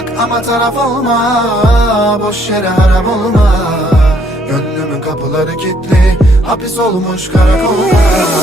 Bak ama taraf olma Boş yere harap olma. Gönlümün kapıları kilitli Hapis olmuş karakolda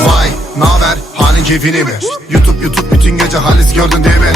Vay naber? Halin keyfini mi? YouTube YouTube bütün gece halis gördün değil mi?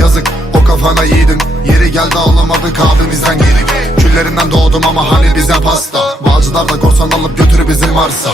Yazık o kafana yiğidin. Yeri geldi ağlamadık abimizden gelip Küllerinden doğdum ama hani bize pasta. Bağcılar da korsan alıp götürü bizim varsa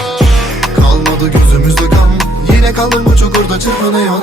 Kalmadı gözümüzde kan Yine kaldım bu çukurda çırpınıyor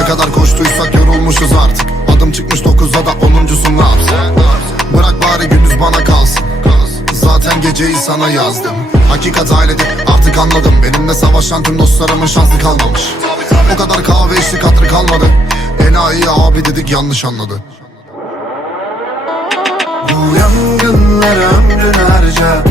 Ne kadar koştuysak yorulmuşuz artık Adım çıkmış dokuzda da onuncusun ne yapsın? Bırak bari gündüz bana kalsın. Zaten geceyi sana yazdım. Hakikat ailedir artık anladım. Benimle savaşan tüm dostlarımın şansı kalmamış. O kadar kahve içtik hatırı kalmadı. Enayi abi dedik yanlış anladı. Bu yangınlar ömrünü harca.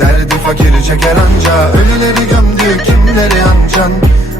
Derdi fakiri çeker anca. Ölüleri gömdü kimleri ancan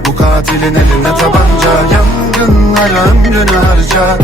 Bu katilin elinde tabanca. Yangınlar ömrünü harca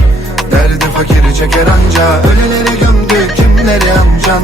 Derdi fakiri çeker anca. Ölüleri gömdü kimleri ancan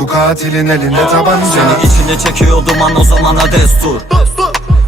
Bu katilin elinde tabanca. Seni içine çekiyor duman o zamana destur.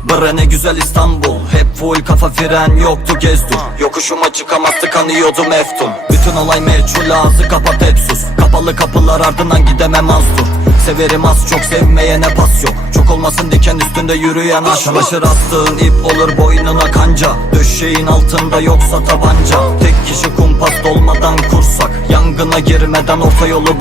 Bre ne güzel İstanbul. Hep full kafa fren yoktu gezdur Yokuşuma çıkamazdı kanıyordu meftun Bütün olay meçhul ağzı kapat hep sus. Kapalı kapılar ardından gidemem az dur Severim az çok sevmeyene pas yok. Çok olmasın diken üstünde yürüyen aşk Çalışır astığın ip olur boynuna kanca. Döşeğin altında yoksa tabanca. Tek kişi kumpas dolmadan kursak. Yangına girmeden orta yolu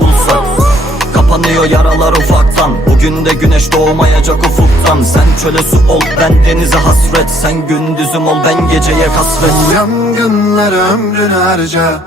bulsak. Kapanıyor yaralar ufaktan. Bugün de güneş doğmayacak ufuktan. Sen çöle su ol ben denize hasret. Sen gündüzüm ol ben geceye kasvet. Bu yangınlar ömrünü harca.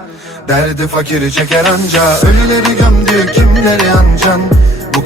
Derdi fakiri çeker anca. Ölüleri gömdü kimleri ancan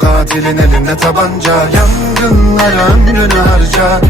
Katilin elinde tabanca. Yangınlar ömrünü harca.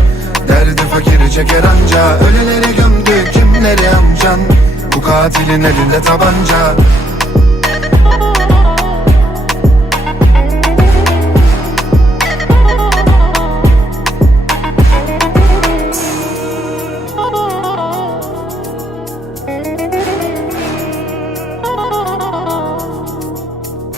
Derdi fakiri çeker anca. Ölüleri gömdü kimleri amcan? Bu katilin elinde tabanca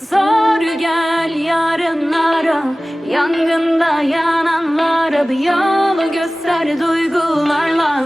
Zor gel yarınlara Yangında yananlara Bir yolu göster duygularla.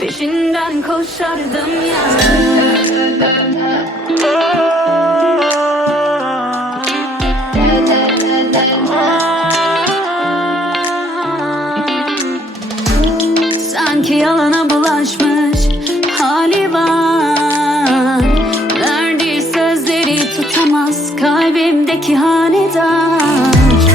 Peşinden koşardım ya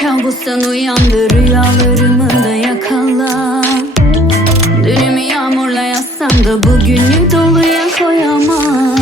kabustan uyandı rüyalarımı da yakala Dünümü yağmurla yazsam da bugünü doluya koyamam.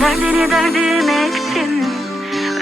Derdini derdime ettim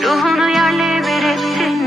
Ruhunu yerle bir ettin.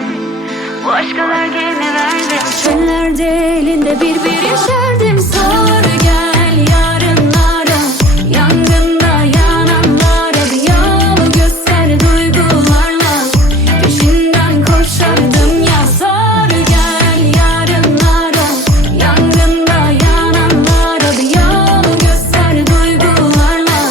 Bu aşkalar gene verdi Çöllerde elinde bir bir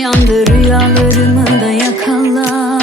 uyandı rüyalarımı da yakala.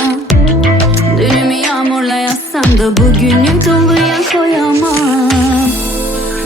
Dünümü yağmurla yazsam da bugünü doluya koyamam.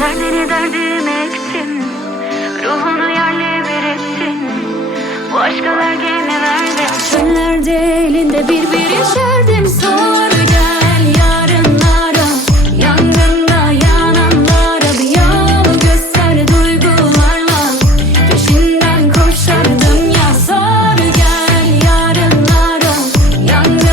Derdini derdime ektim Ruhunu yerle bir ettin Bu aşkalar gene verdi Çöllerde elinde bir bir Sor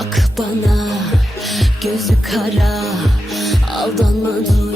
Bak bana gözü kara aldanma dur.